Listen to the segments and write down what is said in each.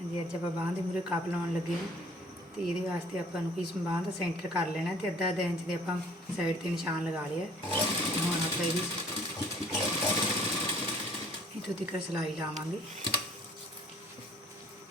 ਹਾਂਜੀ, ਅੱਜ ਆਪਾਂ ਬਾਂਹ ਦੇ ਮੂਰੇ ਕੱਪ ਲਾਉਣ ਲੱਗੇ ਹਾਂ ਤੇ ਇਹਦੇ ਵਾਸਤੇ ਆਪਾਂ ਨੂੰ ਕੀ ਬਾਂਹ ਦਾ ਸੈਂਟਰ ਕਰ ਲੈਣਾ ਤੇ ਅੱਧਾ ਅੱਧਾ ਇੰਚ ਦੇ ਆਪਾਂ ਸਾਈਡ ਤੇ ਨਿਸ਼ਾਨ ਲਗਾ ਲਿਆ। ਹੁਣ ਆਪਾਂ ਇਹਦੀ ਇਥੋਂ ਤੱਕ ਸਿਲਾਈ ਲਾਵਾਂਗੇ।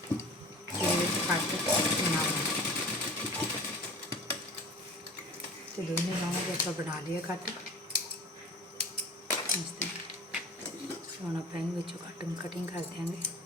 ਤੇ ਇਹਦੇ ਵਿੱਚ ਕੱਟ ਬਣਾਵਾਂਗੇ। ਤੇ ਦੋਨੇ ਲਾਵਾਂਗੇ ਆਪਾਂ ਬਣਾ ਲਿਆ ਕੱਟ। ਇਸ ਤਰ੍ਹਾਂ। ਹੁਣ ਆਪਾਂ ਇਹਨੂੰ ਵਿੱਚੋਂ ਕਟਿੰਗ ਕਟਿੰਗ ਕਰ ਦਿਆਂਗੇ।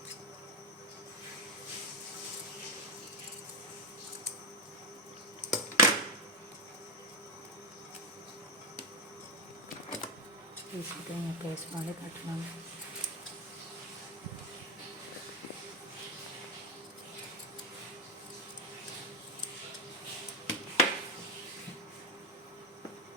ਇਸੇ ਤਰ੍ਹਾਂ ਆਪਾਂ ਇਸ ਵਾਲੇ ਕੱਟ ਲਾਂਗੇ।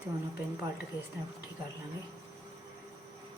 ਤੇ ਹੁਣ ਆਪਾਂ ਇਹਨੂੰ ਪਲਟ ਕੇ ਇਸ ਤਰ੍ਹਾਂ ਪੁੱਠੀ ਕਰ ਲਾਂਗੇ।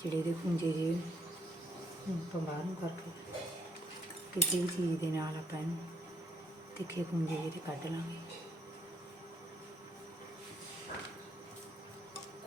ਜਿਹੜੇ ਇਹਦੇ ਖੁੰਝੇ ਜੇ ਆਪਾਂ ਬਾਹਰ ਨੂੰ ਕਰਕੇ ਕਿਸੇ ਵੀ ਚੀਜ਼ ਦੇ ਨਾਲ ਆਪਾਂ ਇਹਨੂੰ ਤਿੱਖੇ ਖੁੰਝੇ ਜਿਹੇ ਕੱਢ ਲਾਂਗੇ।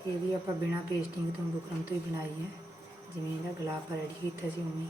ਇਹ ਵੀ ਆਪਾਂ ਬਿਨਾ ਪੇਸਟਿੰਗ ਤੋਂ ਬੁਕਰਮ ਤੋਂ ਹੀ ਬਣਾਈ ਹੈ। ਜਿਵੇਂ ਇਹਦਾ ਗਲਾ ਆਪਾਂ ਰੈਡੀ ਕੀਤਾ ਸੀ, ਉਵੇਂ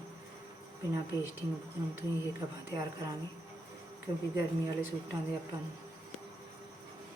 ਬਿਨਾ ਪੇਸਟਿੰਗ ਬੁਕਰਮ ਤੋਂ ਹੀ ਇਹ ਕਪੜਾ ਤਿਆਰ ਕਰਾਂਗੇ। ਕਿਉਂਕਿ ਗਰਮੀ ਵਾਲੇ ਸੂਟਾਂ ਦੇ ਆਪਾਂ ਨੂੰ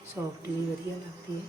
ਸੌਫਟ ਵੀ ਵਧੀਆ ਲੱਗਦੀ ਹੈ।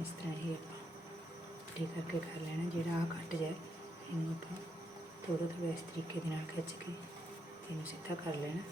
ਇਸ ਤਰ੍ਹਾਂ ਹੀ ਆਪਾਂ ਠੀਕ ਕਰਕੇ ਕਰ ਲੈਣਾ, ਜਿਹੜਾ ਆ ਕੱਟ ਜਾਏ, ਇਹਨੂੰ ਆਪਾਂ ਥੋੜਾ ਥੋੜਾ ਇਸ ਤਰੀਕੇ ਦੇ ਨਾਲ ਖਿੱਚ ਕੇ ਇਹਨੂੰ ਸਿੱਧਾ ਕਰ ਲੈਣਾ।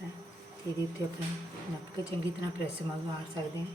ਤਾਂ ਇਹਦੇ ਉੱਤੇ ਆਪਾਂ ਨੱਪ ਕੇ ਚੰਗੀ ਤਰ੍ਹਾਂ ਪ੍ਰੈਸ ਮਾਰ ਸਕਦੇ ਹਾਂ।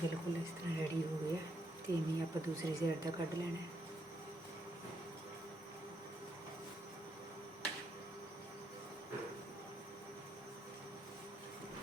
ਬਿਲਕੁਲ ਇਸ ਤਰ੍ਹਾਂ ਰੈਡੀ ਹੋ ਗਿਆ ਤੇ ਇਹਨੀ ਆਪਾਂ ਦੂਸਰੀ ਸਾਈਡ ਦਾ ਕੱਢ ਲੈਣਾ ਹੈ।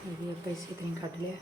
ਇਹ ਵੀ ਆਪਾਂ ਇਸੇ ਤਰ੍ਹਾਂ ਹੀ ਕੱਢ ਲਿਆ।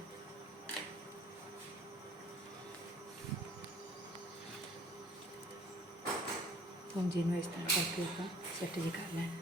ਹੁਣ ਜਿਹਨੂੰ ਇਸ ਤਰ੍ਹਾਂ ਕਰਕੇ ਆਪਾਂ ਸੈੱਟ ਜੀ ਕਰ ਲੈਣਾ।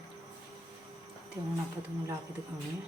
ਤੇ ਹੁਣ ਆਪਾਂ ਤੁਹਾਨੂੰ ਲਾ ਕੇ ਦਿਖਾਉਣੇ ਆ।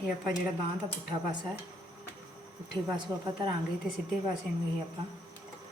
ਇਹ ਆਪਾਂ ਜਿਹੜਾ ਬਾਂਹ ਦਾ ਪੁੱਠਾ ਪਾਸਾ ਹੈ, ਪੁੱਠੇ ਪਾਸੋਂ ਆਪਾਂ ਧਰਾਂਗੇ ਤੇ ਸਿੱਧੇ ਪਾਸੇ ਨੂੰ ਇਹ ਆਪਾਂ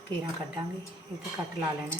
ਪੇਰਾਂ ਕੱਢਾਂਗੇ। ਇਹ ਤੇ ਕੱਟ ਲਾ ਲੈਣਾ।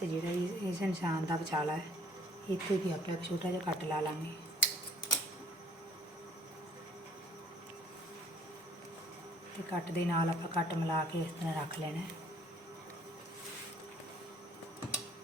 ਤੇ ਜਿਹੜਾ ਇਸ ਇਨਸਾਨ ਦਾ ਵਿਚਾਲਾ ਹੈ, ਇੱਥੇ ਵੀ ਆਪਾਂ ਇੱਕ ਛੋਟਾ ਜਿਹਾ ਕੱਟ ਲਾ ਲਾਂਗੇ। ਤੇ ਕੱਟ ਦੇ ਨਾਲ ਆਪਾਂ ਕੱਟ ਮਿਲਾ ਕੇ ਇਸ ਤਰ੍ਹਾਂ ਰੱਖ ਲੈਣਾ ਹੈ।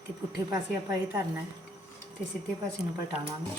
ਤੇ ਪੁੱਠੇ ਪਾਸੇ ਆਪਾਂ ਇਹ ਧਰਨਾ ਹੈ ਤੇ ਸਿੱਧੇ ਪਾਸੇ ਨੂੰ ਪਲਟਾਵਾਂਗੇ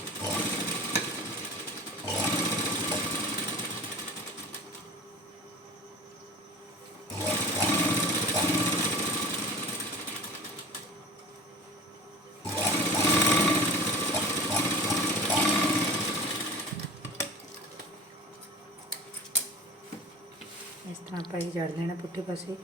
ਇਸ ਤਰ੍ਹਾਂ ਆਪਾਂ ਇਹ ਜੜ ਲੈਣਾ ਪੁੱਠੇ ਪਾਸੇ,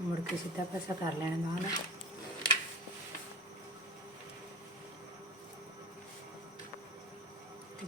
ਮੁੜ ਕੇ ਸਿੱਧਾ ਪਾਸਾ ਕਰ ਲੈਣਾ ਬਾਹਰ ਨਾਲ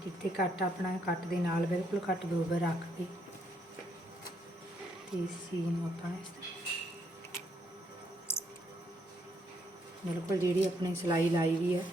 ਜਿੱਥੇ ਕੱਟ ਆਪਣਾ, ਕੱਟ ਦੇ ਨਾਲ ਬਿਲਕੁਲ ਕੱਟ ਬਰੋਬਰ ਰੱਖ ਕੇ, ਤੇ ਇਸ ਚੀਜ਼ ਨੂੰ ਆਪਾਂ ਇਸ ਬਿਲਕੁਲ ਜਿਹੜੀ ਆਪਣੀ ਸਿਲਾਈ ਲਾਈ ਵੀ ਹੈ,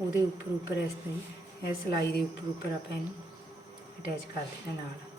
ਉਹਦੇ ਉੱਪਰ ਉੱਪਰ ਇਸ ਤਰ੍ਹਾਂ ਇਹ ਸਿਲਾਈ ਦੇ ਉੱਪਰ ਉੱਪਰ ਆਪਾਂ ਇਹਨੂੰ ਅਟੈਚ ਕਰ ਦੇਣਾ ਨਾਲ।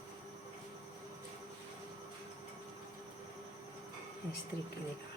ਇਸ ਤਰੀਕੇ ਦੇ ਨਾਲ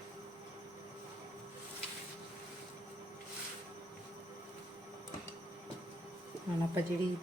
ਹੁਣ ਆਪਾਂ ਜਿਹੜੀ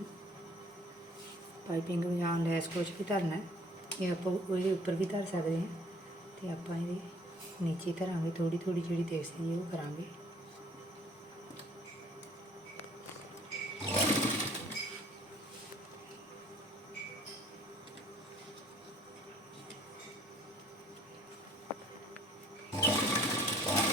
ਪਾਈਪਿੰਗ ਜਾਂ ਲੈਸ ਕੁਛ ਵੀ ਧਰਨਾ ਹੈ, ਇਹ ਆਪਾਂ ਉਹਦੇ ਉੱਪਰ ਵੀ ਧਰ ਸਕਦੇ ਹਾਂ ਤੇ ਆਪਾਂ ਇਹਦੇ ਨੀਚੇ ਧਰਾਂਗੇ ਥੋੜੀ ਥੋੜੀ ਜਿਹੜੀ ਦਿਸਦੀ ਹੈ ਉਹ ਕਰਾਂਗੇ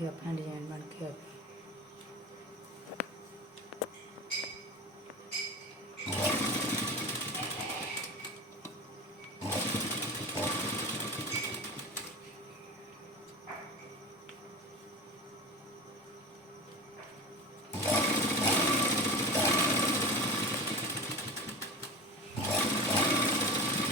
ਇਸ ਤਰ੍ਹਾਂ ਹੀ ਆਪਣਾ ਡਿਜ਼ਾਈਨ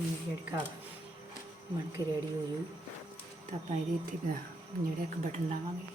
ਪਨੀਰ ਜਿਹੜੀ ਕਾਫੀ ਬਣ ਕੇ ਰੈਡੀ ਹੋ ਜੂ, ਤਾਂ ਆਪਾਂ ਇਹਦੇ ਇੱਥੇ ਜਿਹੜਾ ਇੱਕ ਬਟਨ ਲਾਵਾਂਗੇ।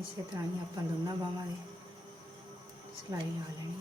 ਇਸ ਤਰ੍ਹਾਂ ਹੀ ਆਪਾਂ ਦੋਨਾਂ ਬਾਹਾਂ ਦੀ ਸਿਲਾਈ ਆ ਲੈਣੀ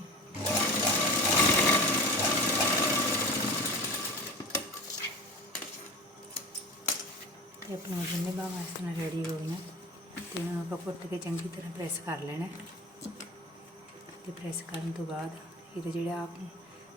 ਤੇ ਆਪਣਾ ਦੋਨੇ ਬਾਹਾਂ ਇਸ ਤਰ੍ਹਾਂ ਰੈਡੀ ਹੋ ਗਈਆਂ। ਆਪਾਂ ਕੁੱਟ ਕੇ ਚੰਗੀ ਤਰ੍ਹਾਂ ਪ੍ਰੈਸ ਕਰ ਲੈਣਾ। ਹੈ। ਤੇ ਪ੍ਰੈਸ ਕਰਨ ਤੋਂ ਬਾਅਦ ਇਹਦਾ ਜਿਹੜਾ ਆਪ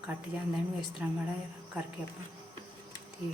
ਕੱਟ ਜਾਂਦਾ ਇਹਨੂੰ ਇਸ ਤਰ੍ਹਾਂ ਮਾੜਾ ਜਿਹਾ ਕਰਕੇ ਆਪਾਂ ਤੇ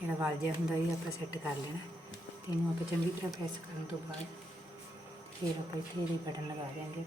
ਜਿਹੜਾ ਵਲ ਜਿਹਾ ਹੁੰਦਾ ਇਹ ਆਪਾਂ ਸੈੱਟ ਕਰ ਲੈਣਾ। ਤੇ ਇਹਨੂੰ ਆਪਾਂ ਚੰਗੀ ਤਰ੍ਹਾਂ ਪ੍ਰੈਸ ਕਰਨ ਤੋਂ ਬਾਅਦ ਫਿਰ ਆਪਾਂ ਇੱਥੇ ਇਹਦੇ ਬਟਨ ਲਗਾ ਦਿਆਂਗੇ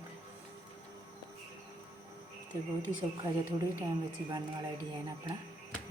ਤੇ ਬਹੁਤ ਹੀ ਸੌਖਾ ਜਿਹਾ ਥੋੜੇ ਟਾਈਮ ਵਿੱਚ ਬਣਨ ਵਾਲਾ ਡਿਜ਼ਾਈਨ ਆਪਣਾ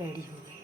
ਰੈਡੀ ਹੋ ਗਿਆ।